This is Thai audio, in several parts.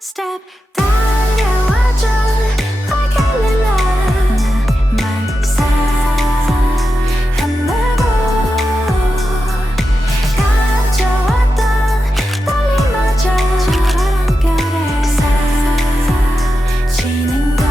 Step 달려와줘 like a l i l a 만 사랑한다고 가져왔던 떨림마저 바람결에 사지는 걸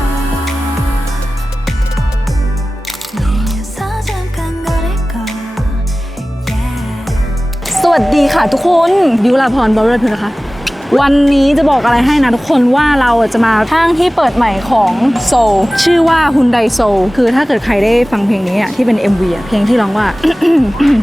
내면서 잠깐 거릴 걸 yeah สวัสดีค่ะทุกคนดิวลาพรบอลเลอร์นะคะ วันนี้จะบอกอะไรให้นะทุกคนว่าเราจะมาห้างที่เปิดใหม่ของโซลชื่อว่าฮุนไดโซลคือถ้าเกิดใครได้ฟังเพลงนี้ที่เป็น MV อะเพลงที่ร้องว่า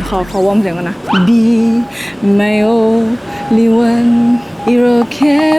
ขอขอวอมเสียงก่อนนะบีไมโอลิวันอิโรเค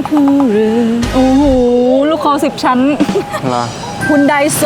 พูโอ้โหลูกคอสิบชั้น เหรอฮุนไดโซ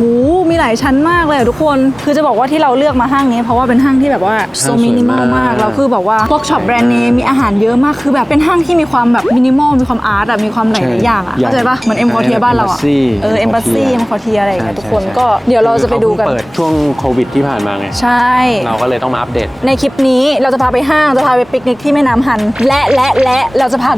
หูมีหลายชั้นมากเลยอะทุกคน คือจะบอกว่าที่เราเลือกมาห้างนี้ เพราะว่าเป็นห้างที่แบบว่าโซห้างสวยมินิมอลมากมากแล้วคือแบบว่าพวกช็อปแบรนด์เนมมีอาหารเยอะมากคือแบบเป็นห้างที่มีความแบบมินิมอลมีความอาร์ตอะมีความหลายๆอย่างอะใช่เข้าใจปะเหมือนเอ็มคอเทียบ้านเราอะ Embassy เออเอ็มบัสซี่ Embassy เอ็มคอเทียอะไรอย่างเงี้ยใช่ทุกคนใช่ก็เดี๋ยวเราจะไปดูกันคือเขาเพิ่งเปิดช่วงโควิดที่ผ่านมาไงใช่เราก็เลยต้องมาอัปเดต ในคลิปนี้เราจะพาไปห้างจะพาไปปิกนิกที่แม่น้ำฮัน และและและเราจะพา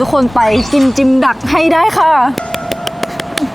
ทุกคนไปกินจิมดักให้ได้ค่ะ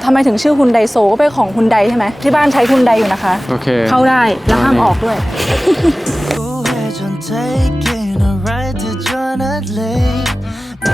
ทำไมถึงชื่อคุณไดโซก็เป็นของคุณไดใช่ไหมที่บ้านใช้คุณไดอยู่นะคะ โอเค เข้าได้แล้วห้ามออกด้วย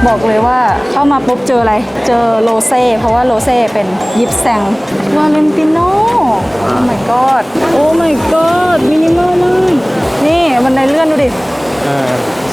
บอกเลยว่าเข้ามาปุ๊บเจออะไร เจอโรเซ่เพราะว่าโรเซ่เป็นยิปแซงวาเลนติโนโอ้ my god โอ้ my god มินิมอลมากนี่บันในเลื่อนดูดิ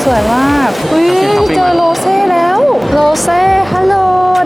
สวยมาก อุ้ยเจอโรเซ่แล้ว โรเซ่ฮัลโหล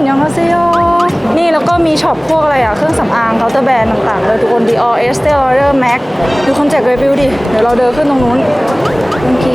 ยองฮาเซโย นี่แล้วก็มีช็อปพวกอะไรอะเครื่องสำอางเคาน์เตอร์แบรนด์ต่างๆเลยทุกคน Dior Estee Lauder Mac ดูคนแจกรีวิวดิ เดี๋ยวเราเดินขึ้นตรงนู้น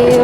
you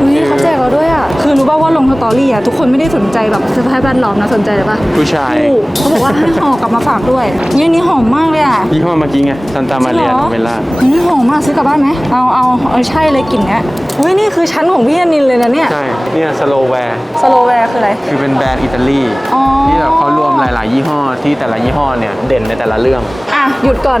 อุ้ยเขาแจกเราด้วยอะคือรู้ป่าวว่าลงสตอรี่อะทุกคนไม่ได้สนใจแบบสภาพแวดล้อมนะสนใจเลยปะผู้ชาย ถูกเขาบอกว่าให้ห่อกลับมาฝากด้วยยี่นี่หอมมากเลยอะยี่ห้อเมื่อกี้ไงซันตามาเรียจริงหโนอเวล่าอืมหอมมากซื้อกลับบ้านไหมเอาเอาเอาใช่เลยกลิ่นเนี้ยอุ้ยนี่คือชั้นของพี่อนินเลยนะเนี่ย ใช่ เนี่ยสโลแวร์สโลแวร์คืออะไร คือเป็นแบรนด์อิตาลีอ๋อที่แบบเขารวมหลาย ๆ ยี่ห้อที่แต่ละยี่ห้อเนี่ยเด่นในแต่ละเรื่อง อะ หยุดก่อน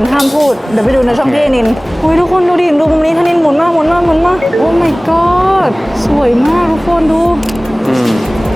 ห้ามพูด เดี๋ยวไปดูในช่องพี่อนินอุ้ยทุกคนดูดิดูมุมนี้ทานินหมุนมากหมุนมากหมุนมากโอ้ my god god สวยมากทุกคนดู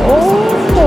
โอ้โห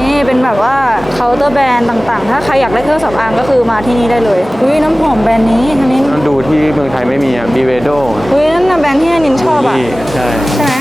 นี่เป็นแบบว่าเคาน์เตอร์แบรนด์ต่างๆ ถ้าใครอยากได้เครื่องสำอางก็คือมาที่นี่ได้เลย อุ้ยน้ำหอมแบรนด์นี้ทางนี้ดูที่เมืองไทยไม่มีอะบีเวโดอุ้ยนั่นน่ะแบรนด์ที่อันนินชอบอะใช่ ใช่ไหม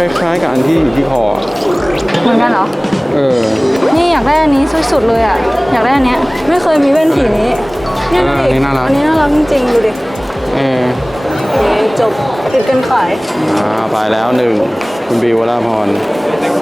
คล้ายๆกับอันที่อยู่ที่คอเหมือนกันเหรอ เออ นี่อยากได้อันนี้สุดๆเลยอะ อยากได้อันเนี้ย ไม่เคยมีแว่นสีนี้เนี่ยดูดิอ่าอันนี้น่ารัก อันนี้น่ารักจริงๆดูดิเออโอเคจบปิดกันขาย อ่าไปแล้วหนึ่งคุณบิววราพร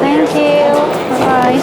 thank you bye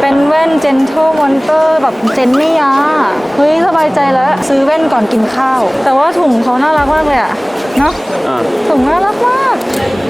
เป็นแว่น Gentle Monster แบบเจนนี่ยา เฮ้ย สบายใจแล้ว ซื้อแว่นก่อนกินข้าว แต่ว่าถุงเขาน่ารักมากเลยอะ เนาะอ่าถุงน่ารักมาก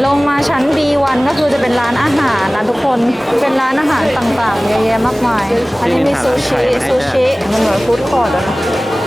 ลงมาชั้น B1 ก็คือจะเป็นร้านอาหารนะทุกคน เป็นร้านอาหารต่างๆเยอะแยะมากมาย อันนี้มีซูชิซูชิมันเหมือนฟู้ดคอร์ทอะนะ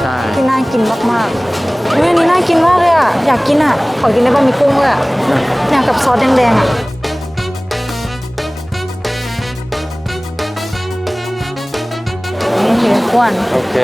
ใช่ที่น่ากินมากๆเฮ้ยอันนี้น่ากินมากเลยอะอยากกินอะขอกินได้ป่ะมีกุ้งด้วยอะอยากกับซอสแดงๆอะ โอเคอ้วน โอเค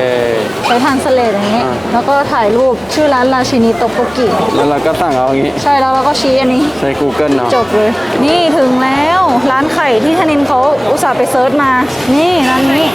ใช้ทานสเลดอย่างนี้ อ่า แล้วก็ถ่ายรูปชื่อร้านราชินีโตโกกิ แล้วเราก็สั่งเอาอย่างนี้ ใช่แล้วเราก็ชี้อันนี้ ใช้ Google เนาะจบเลย นี่ถึงแล้วร้านไข่ที่ธนินเขาอุตส่าห์ไปเซิร์ชมา นี่ร้านนี้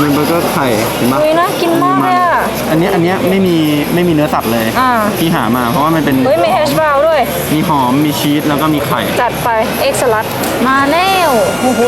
มันเบอร์เกอร์ไข่เห็นปะอุ้ยน่ากินมากเลยอะ อันเนี้ยอันเนี้ยไม่มีไม่มีเนื้อสัตว์เลยอ่า ที่หามาเพราะว่ามันเป็นเฮ้ยมีแฮชบราวน์ด้วย มีหอมมีชีสแล้วก็มีไข่จัดไปเอ็กซ์ลัดมาแล้วโอ้โห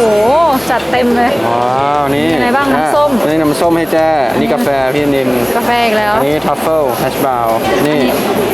จัดเต็มเลย ว้าวนี่มีอะไรบ้างน้ำส้มอันนี้น้ำส้มให้แจ้อันนี้กาแฟพี่นินกาแฟอีกแล้วอันนี้ทัฟเฟิลแฮชบราวนี่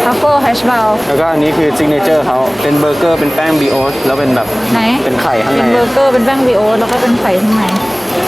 ทัฟเฟิลแฮชบราวน์ แล้วก็อันนี้คือซิกเนเจอร์เขาเป็นเบอร์เกอร์เป็นแป้งบีโอสแล้วเป็นแบบไหน เป็นไข่ข้างในเป็นเบอร์เกอร์เป็นแป้งบีโอตแล้วก็เป็นไข่ข้างใน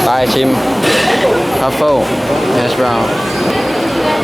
ไปชิมทัฟเฟิลแฮชบราวอ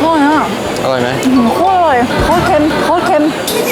ร่อยอะอร่อยไหมอื้อหือโคตรอร่อยโคตรเค็มโคตรเค็ม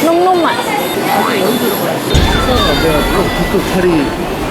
นุ่มๆอะ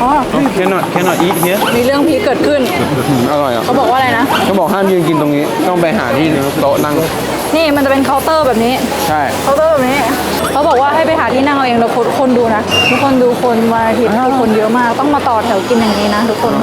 อ๋อแค่นอตแค่นอตอีทเฮียมีเรื่องพีคเกิดขึ้นอร่อยอะเขาบอกว่าอะไรนะ เขาบอกห้ามยืนกินตรงนี้ ต้องไปหาที่โต๊ะนั่งนี่มันจะเป็นเคาน์เตอร์แบบนี้ ใช่ เคาน์เตอร์แบบนี้ เขาบอกว่าให้ไปหาที่นั่งเอาเองแล้วคนคนดูนะ ทุกคนดูคนวันอาทิตย์คือคนเยอะมาก ต้องมาต่อแถวกินอย่างนี้นะทุกคน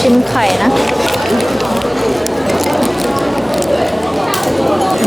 ชิมไข่นะ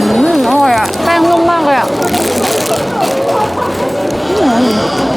อืมอร่อยอะ แป้งนุ่มมากเลยอะ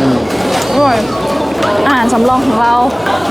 อืมอร่อยอาหารสำรองของเรา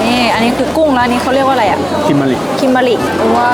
นี่ อันนี้คือกุ้งแล้วอันนี้เขาเรียกว่าอะไรอะ คิมมาริคิมบาริว้า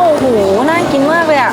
วโหน่ากินมากเลยอะ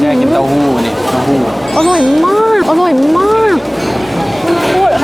แยกกินเต้าหู้นี่เต้าหู้อร่อยมาก อร่อยมากพูดคา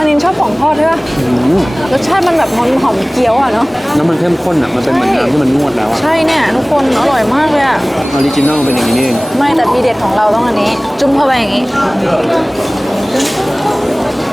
นินชอบของทอดใช่ปะอืมรสชาติมันแบบหอมหอมเกี๊ยวอะเนาะแล้วมันเข้มข้นอะมันเป็นเหมือนใช่น้ำที่มันนวดแล้วอะใช่เนี่ยทุกคนอร่อยมากเลยอะออริจินอลเป็นอย่างนี้นี่เองไม่แต่ทีเด็ดของเราต้องอันนี้ จุ่มเข้าไปอย่างนี้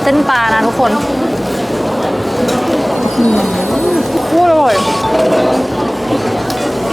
เส้นปลานะทุกคนอืมพูดอร่อย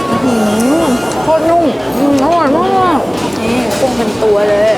อื้อหือโคตรนุ่มอืมอร่อยมากนี่กุ้งเป็นตัวเลย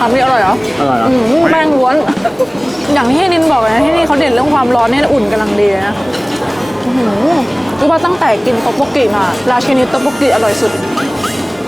อื้อหือทำนี่อร่อยเหรออร่อยเหรออืมแป้งล้วน อย่างที่นินบอกเลยนะที่นี่เขาเด่นเรื่องความร้อนเนี่ยอุ่นกำลังดีเลยนะอื้อหือรู้ว่าตั้งแต่กินต๊อกโบกิมาราชินีต๊อกโบกิอร่อยสุด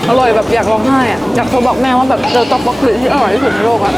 อร่อยแบบอยากร้องไห้อะอยากโทรบอกแม่ว่าแบบเจอต๊อกโบกิที่อร่อยที่สุดในโลกอะ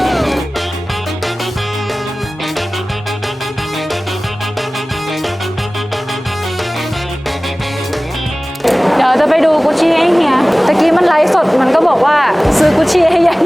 เดี๋ยวจะไปดูกุชชี่ให้เฮียตะกี้มันไลฟ์สดมันก็บอกว่าซื้อกุชชี่ให้ยังเฮ้ย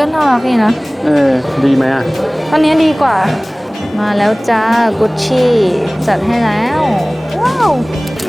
ก็น่ารักดีนะ เออ ดีไหมอะ อันนี้ดีกว่า มาแล้วจ้ากุชชี่จัดให้แล้ว ว้าว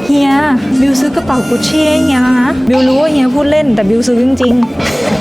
เฮียบิวซื้อกระเป๋ากุชชี่ให้เฮียแล้วนะบิวรู้ว่าเฮียพูดเล่นแต่บิวซื้อจริง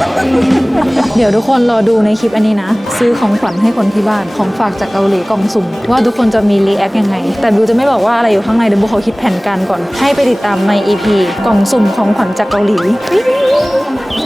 ๆ เดี๋ยวทุกคนรอดูในคลิปอันนี้นะ ซื้อของขวัญให้คนที่บ้านของฝากจากเกาหลีกล่องสุ่ม ว่าทุกคนจะมีรีแอคยังไง แต่บิวจะไม่บอกว่าอะไรอยู่ข้างในเดี๋ยวบิวขอคิดแผนการก่อน ให้ไปติดตามใน EP กล่องสุ่มของขวัญจากเกาหลีท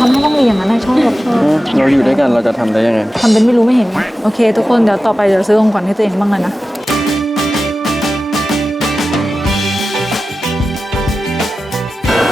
ำให้ต้องมีอย่างนั้นนะชอบชอบเราอยู่ด้วยกันเราจะทำได้ยังไง ทำเป็นไม่รู้ไม่เห็น โอเค ทุกคนเดี๋ยวต่อไปเดี๋ยวซื้อของขวัญให้ตัวเองบ้างเลยนะ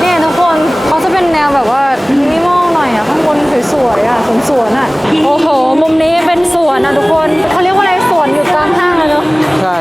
เนี่ยทุกคนเขาจะเป็นแนวแบบว่ามินิมอลหน่อยอะข้างบนสวยๆอะสวนสวนๆอะ โอ้โห มุมนี้เป็นสวนอะทุกคนเขาเรียกว่าอะไรสวนอยู่กลางห้างเลยเนอะใช่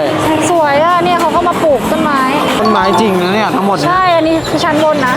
สวยอะเนี่ยเขาก็มาปลูกต้นไม้ ต้นไม้จริงนะเนี่ยทั้งหมดเนี่ย ใช่ อันนี้คือชั้นบนนะ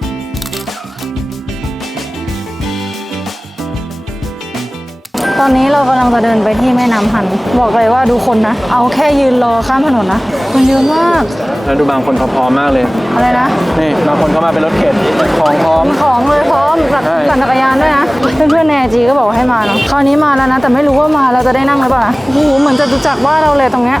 ตอนนี้เรากำลังจะเดินไปที่แม่น้ำหัน บอกเลยว่าดูคนนะ เอาแค่ยืนรอข้ามถนนนะมันเยอะมาก แล้วดูบางคนเขาพร้อมมากเลย อะไรนะ นี่บางคนเขามาเป็นรถเข็นของพร้อมมีของเลยพร้อมแบบใช่ ปั่นจักรยานด้วยนะ เพื่อนๆในไอจีก็บอกให้มาเนาะ คราวนี้มาแล้วนะ แต่ไม่รู้ว่ามาเราจะได้นั่งหรือเปล่านะโอ้โหเหมือนจะตุจักรบ้านเราเลยตรงเนี้ย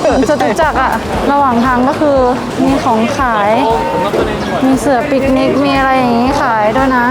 เหมือนจะตุจักรอะระหว่างทางก็คือมีของขาย มีเสือปิกนิก มีอะไรอย่างงี้ขายด้วยนะ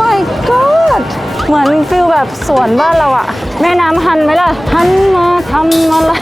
my god เหมือนฟิลแบบสวนบ้านเราอะแม่น้ำฮันไหมล่ะฮันมาทำอะไร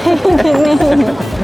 ที่นี่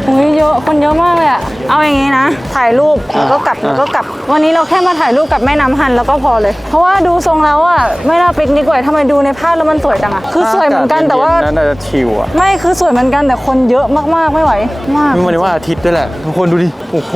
อุ้ยเยอะคนเยอะมากเลยอะเอาอย่างงี้นะ ถ่ายรูปแล้วก็กลับแล้วก็กลับ วันนี้เราแค่มาถ่ายรูปกับแม่น้ำฮันแล้วก็พอเลย เพราะว่าดูทรงแล้วอะไม่น่าปิกนิกไว้ทำไมดูในภาพแล้วมันสวยจังอะคือสวยเหมือนกันแต่ว่าน่าจะชิลอะไม่คือสวยเหมือนกันแต่คนเยอะมากๆไม่ไหว มากมีวันนี้ว่าอาทิตย์ด้วยแหละทุกคนดูดิ โอ้โห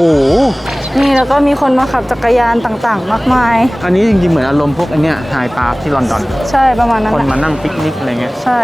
นี่แล้วก็มีคนมาขับจักรยานต่างๆ มากมาย อันนี้จริงๆเหมือนอารมณ์พวกอันเนี้ยไฮปาร์คที่ลอนดอน ใช่ประมาณนั้นคนอะมานั่งปิกนิกอะไรเงี้ย ใช่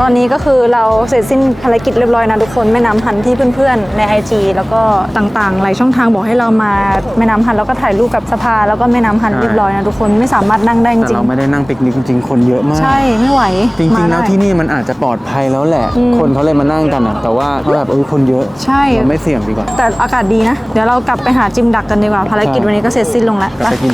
ตอนนี้ก็คือเราเสร็จสิ้นภารกิจเรียบร้อยนะทุกคนแม่น้ำพันธุ์ที่เพื่อนๆใน IG แล้วก็ต่างๆ หลายช่องทางบอกให้เรามาแม่น้ำพันธุ์แล้วก็ถ่ายรูปกับสภาแล้วก็แม่น้ำพันธุ์ใช่เรียบร้อยนะทุกคนไม่สามารถนั่งได้จแต่ริง เราไม่ได้นั่งปิกนิกจริงๆคนเยอะมากๆใช่ไม่ไหวจริงๆมาแล้วได้ที่นี่มันอาจจะปลอดภัยแล้วแหละอืมคนเขาเลยมานั่งกันอะแต่ว่าเขาแบบเออคนเยอะใช่เราไม่เสี่ยงดีกว่า แต่อากาศดีนะ เดี๋ยวเรากลับไปหาจิมดักกันดีกว่าภารกิจใช่วันนี้ก็เสร็จสิ้นลงแล้วกลับไปไปกิน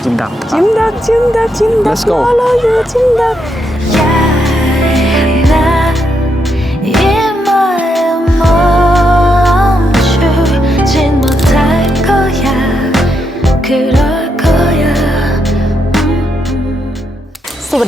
จิมดักจิมดักจิมดักจิมดัก Let's go รอเราอยู่จิมดัก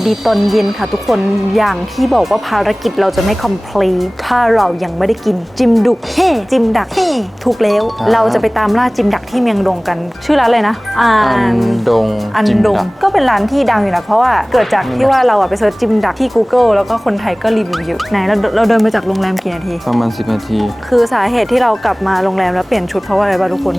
ดีตอนเย็นค่ะทุกคนอย่างที่บอกว่าภารกิจเราจะไม่ complete ถ้าเรายังไม่ได้กินจิมดุกเฮ่จิมดักเฮ่ถูกแล้วอ่าเราจะไปตามล่าจิมดักที่เมียงดงกัน ชื่อร้านเลยนะอัอันน ดงอันจิมดงดัก ก็เป็นร้านที่ดังอยู่นะเพราะว่าเกิดจากที่ว่าเราอะไปเซิร์ชจิมดักที่ Google แล้วก็คนไทยก็รีวิวเยอะไหนเราเราเดินมาจากโรงแรมกี่นาที ประมาณ 10 นาที คือสาเหตุที่เรากลับมาโรงแรมแล้วเปลี่ยนชุดเพราะว่าอะไรบ้างทุกคน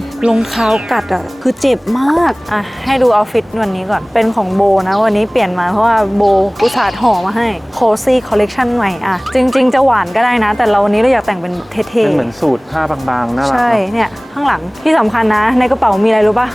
รองเท้ากัดอะคือเจ็บมากอะให้ดูเอาฟิตวันนี้ก่อนเป็นของโบนะ วันนี้เปลี่ยนมาเพราะว่าโบอุตส่าห์ห่อมาให้ cozy collection ใหม่อะ จริง ๆ จะหวานก็ได้นะ แต่เราวันนี้เราอยากแต่งเป็นเท่เป็นเหมือนสูตรผ้าบางๆน่ารักใช่เนอะเนี่ยข้างหลังที่สำคัญนะ ในกระเป๋ามีอะไรรู้ปะ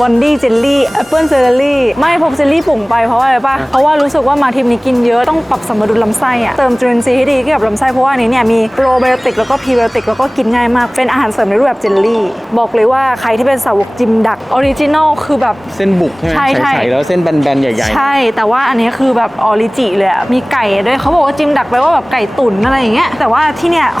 บอนดี้เจลลี่แอปเปิลเซอรี่ไม่พกเจลลี่ปุ่งไปเพราะว่าอะไรปะเพราะว่ารู้สึกว่ามาทริปนี้กินเยอะต้องปรับสมดุลลำไส้อะเติมจุลินทรีย์ให้ดีเกี่ยวกับลำไส้เพราะว่าอันนี้เนี่ยมีโปรไบโอติกแล้วก็พรีไบโอติกแล้วก็กินง่ายมากเป็นอาหารเสริมในรูปแบบเจลลี่ บอกเลยว่าใครที่เป็นสาวกจิมดักออริจินอลคือแบบเส้นบุกใช่ไหมใช่ใช่ใสๆแล้วเส้นแบนๆใหญ่ใช่ แต่ว่าอันนี้คือแบบออริจิเลยอะมีไก่ด้วยเขาบอกว่าจิมดักแปลว่าแบบไก่ตุ๋นอะไรอย่างเงี้ยแต่ว่าที่เนี่ยเ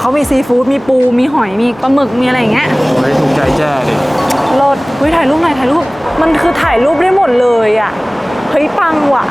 ขามีซีฟู้ดมีปูมีหอยมีปลาหมึกมีอะไรอย่างเงี้ยๆโอ้ยถูกใจแจ้ดิ โลดเฮ้ยถ่ายรูปหน่อยถ่ายรูป มันคือถ่ายรูปได้หมดเลยอะ เฮ้ยปังว่ะ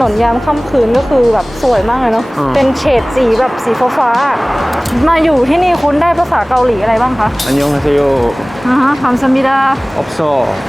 นนยามค่ำคืนก็คือแบบสวยมากเลยเนาะเป็นเฉดสีแบบสีฟ้าๆมาอยู่ที่นี่คุณได้ภาษาเกาหลีอะไรบ้างคะอันยองฮาเซโยอ่าฮะคำสมิดาออฟโซ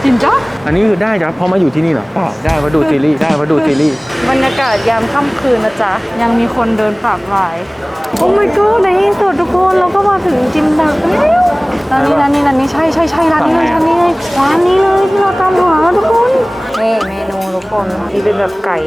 จินจ๊ะอันนี้คือได้จ้ะเพราะมาอยู่ที่นี่เหรอเปล่าได้เพราะดูซีรีส์ได้เพราะดูซีรีส์บรรยากาศยามค่ำคืนนะจ๊ะ ยังมีคนเดินปราบราย โอ้ my god ในที่สุดทุกคนเราก็มาถึงจิมดักแล้วร้านนี้ร้านนี้ร้านนี้ใช่ใช่ใช่ร้านนี้เลยร้านนี้เลยร้านนี้เลยที่เราตามหาทุกคนนี่เมนู ทุกคนนี่เป็นแบบไก่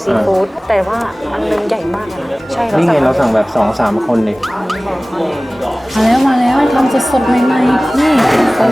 ซีฟู้ดแต่ว่าอันนึงใหญ่มากเลยนะใช่นี่ไงสั่เราสั่งแบบ2-3คนเลยมาแล้วมาแล้วทำสดๆใหม่ๆนี่โอ้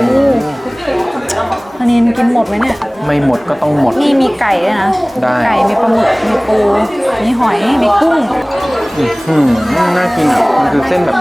อันนี้กินหมดไหมเนี่ย ไม่หมดก็ต้องหมด นี่มีไก่ด้วยนะได้มีไก่มีปลาหมึกมีปูมีหอยมีกุ้งอืมน่ากินอะมันคือเส้นแบบ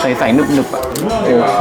ใสๆหนึบๆอะโอ้โห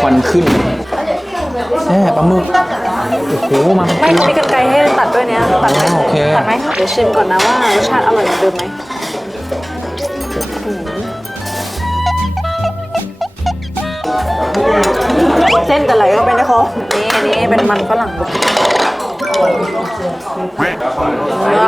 ควันขึ้นแช่ปลาหมึก โอ้โหมาเป็นไม่ตัวเขามีกันไกรให้ตัดด้วยเนี่ยตัดไหมอ๋อโอเค ตัดไหมเดี๋ยวชิมก่อนนะว่ารสชาติอร่อยเหมือนเดิมไหมเส้นจะไหลเข้าไปในคอนี่อันนี้เป็นมันฝรั่งลูกเนื้อ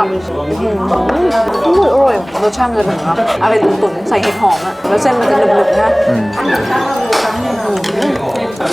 อุ้ยอร่อยรสชาติมันจะเหมือนแบบอะไรตุ๋นๆใส่เห็ดหอมอะแล้วเส้นมันจะหนึบๆนะ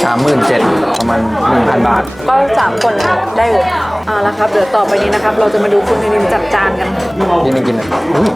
สามหมื่นเจ็ดประมาณหนึ่งพันบาท ก็สามคนได้อยู่อ่าแล้วครับ เดี๋ยวต่อไปนี้นะครับ เราจะมาดูคุณนิมจัดจานกันนี่นี่กินอะอุ้ย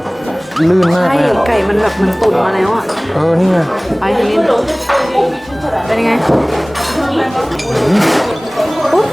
ลื่นมากใช่เลยอะไก่มันแบบมันตุ๋นมาแล้วอะ เออ นี่ไงไปนินเป็นยังไงปุ๊บ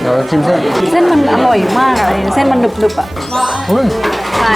เดี๋ยวชิมเส้นเส้นมันอร่อยมากอะเส้นมันหนึบๆอะ เฮ้ย ใช่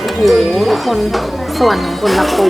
โอ้โหทุก คนส่วนของคนรักปู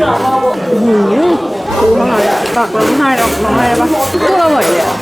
โอ้โหปูเท่าไหร่ตักแล้วไม่ให้หรอกน้องให้ได้ปะก็อร่อยเลยอะ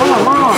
อร่อยมาก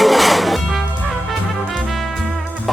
อ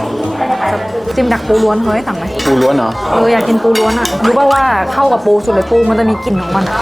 จิ้มดักปูล้วนเฮ้ยต่างไหมปูล้วนเหรอเอออยากกินปูล้วนอะรู้ป่าว่าเข้ากับปูสุดเลยปูมันจะมีกลิ่นของมันอะ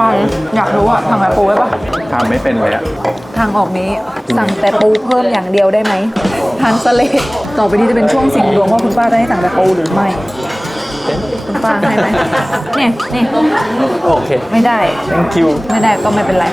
ของคุณป้าเลยอยากรู้อะทางแบบปูไว้ปะทำไม่เป็นเลยอะทางออกนี้สั่งแต่ปูเพิ่มอย่างเดียวได้ไหมทานสเลดต่อไปนี้จะเป็นช่วงสิ่งดวงว่าคุณป้าจะให้สั่งแต่ปูหรือไม่คุณป้าให้ไหมเนี่ยนี่โอเค ไม่ได้ thank you ไม่ได้ก็ไม่เป็นไร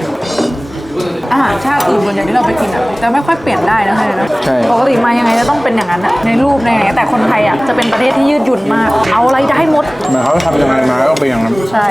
อาหารชาติอื่นส่วนใหญ่ที่เราไปกินอะจะไม่ค่อยเปลี่ยนได้นะใช่นะใช่ ปกติมายังไงจะต้องเป็นอย่างนั้นอะในรูปในไงแต่คนไทยอะจะเป็นประเทศที่ยืดหยุ่นมาก เอาอะไรได้หมดหมายเขามทำยังไงมาก็เป็นอย่างนั้นใช่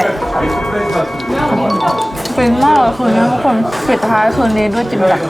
เป็นมากเลยคืนนี้ทุกคนปิดท้ายคืนนี้ด้วยจิมดัก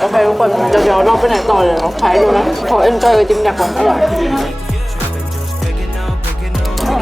โอเคทุกคนเดี๋ยวเดี๋ยวเราไปไหนต่อเดี๋ยวเราใช้ดูนะ ขอเอ็นจอยกับจิมดักก่อนอร่อย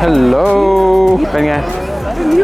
ฮัลโหล เป็นไง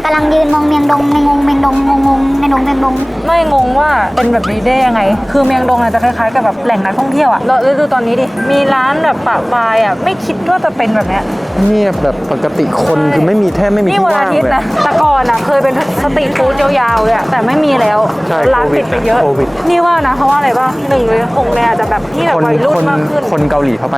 กำลังยืนมองเมียงดงในงงเมียงดงงงงในดงเมียงดง ไม่งงว่าเป็นแบบนี้ได้ยังไง คือเมียงดงอาจจะคล้ายๆกับแบบแหล่งนักท่องเที่ยวอะเราดูตอนนี้ดิ มีร้านแบบปะปายอะไม่คิดว่าจะเป็นแบบเนี้ยเงียบแบบปกติคนคือไม่มีแทบไม่มีนี่ที่วันว่าอางทิตย์เลยนะแต่ก่อนอะเคยเป็นสตรีทฟู้ดยาวๆเลยอะแต่ไม่มีแล้วใช่ร้านปิดไปเยอะ โควิด นี่ว่านะเพราะว่าอะไรป่ะหนึ่งเลยคงเนี่ยอาจจะแบบที่แบบคนวัยรุ่คนนมากขึ้น คนเกาหลีเข้าไป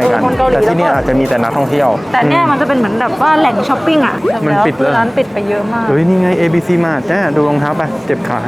กัน เออคนเกาหลี แต่ที่นี่แล้วก็อาจจะมีแต่นักท่องเที่ยว แต่เนี่ยมันจะเป็นเหมือนแบบว่าแหล่งช้อปปิ้งอะมันปิดคือแล้ว ร้านปิดไปเยอะมากเฮ้ยนี่ไง ABC มาแจ้ดูรองเท้าไปเจ็บขา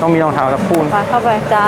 ต้องมีรองเท้าสักคู่ ไปเข้าไปจ้า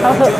เข้าเถอะ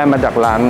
ได้มาจากร้าน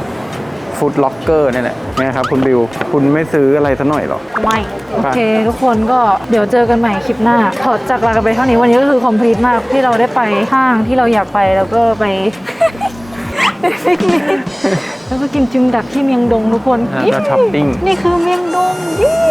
ฟู้ดล็อกเกอร์นี่แหละนะครับคุณบิว คุณไม่ซื้ออะไรซะหน่อยหรอ ไม่ โอเค ทุกคนก็เดี๋ยวเจอกันใหม่คลิปหน้าถอดจากลากันไปเท่านี้วันนี้ก็คือคอมพลีทมากที่เราได้ไปห้างที่เราอยากไปแล้วก็ไป ปิกนิกแล้วก็กินจึงดักที่เมียงดงทุกคนอะแล้วช้อปปิ้ง นี่คือเมียงดงยี่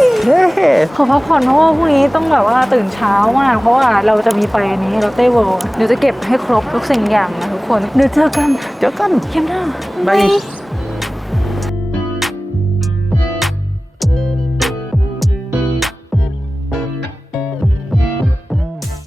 ขอพักผ่อนเพราะว่าพรุ่งนี้ต้องแบบว่าตื่นเช้ามากเพราะว่าเราจะมีไปอันนี้เราเต้เวิลด์เดี๋ยวจะเก็บให้ครบทุกสิ่งอย่างนะทุกคนเดี๋ยวเจอกันเจอกันคลิปหน้าบายบ๊าย